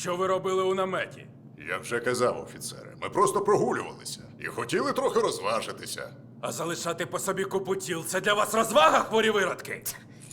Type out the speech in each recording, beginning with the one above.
Що ви робили у наметі? Я вже казав, офіцере, ми просто прогулювалися і хотіли трохи розважитися. А залишати по собі купу тіл це для вас розвага, хворі виродки?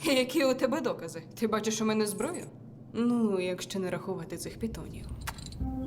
Які у тебе докази? Ти бачиш у мене зброю? Ну, якщо не рахувати цих пітонів.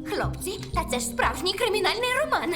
Хлопці, та це ж справжній кримінальний роман.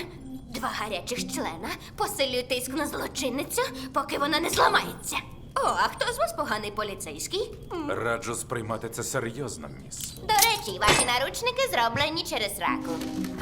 Два гарячих члена посилюють тиск на злочинницю, поки вона не зламається. О, а хто з вас поганий поліцейський? Раджу сприймати це серйозно, міс. До речі, ваші наручники зроблені через раку.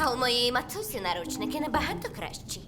А у моєї матусі наручники набагато кращі.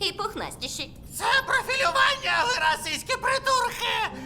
І пухнастіші. Це профілювання, ви російські придурки!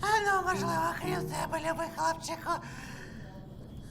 А ну, можливо, крім тебе, любий хлопчику.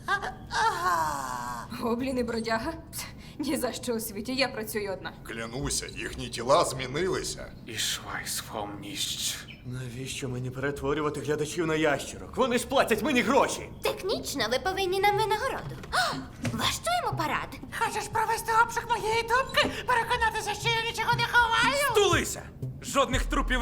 А- Ага. Гоблін і бродяга? Пс, Ні за що у світі, я працюю одна. Клянуся, їхні тіла змінилися. І швайсфом ніщ. Навіщо мені перетворювати глядачів на ящерок? Вони ж платять мені гроші. Технічно ви повинні нам винагороду. О, влаштуємо парад. Хочеш провести обшук моєї думки? Переконатися, що я нічого не ховаю? Тулися! Жодних трупів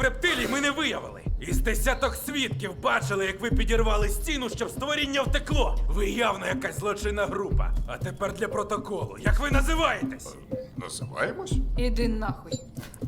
рептилій ми не виявили. Із десяток свідків бачили, як ви підірвали стіну, щоб створіння втекло. Ви явно якась злочинна група. А тепер для протоколу. Як ви називаєтесь? Називаємось? Іди нахуй.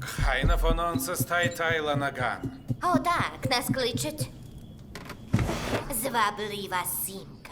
Хайна фононце стай тайла наган. О, так, нас кличуть. Зваблива сімка.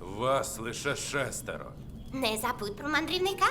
Вас лише шестеро. Не забудь про мандрівника.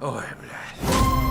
Ой, блядь.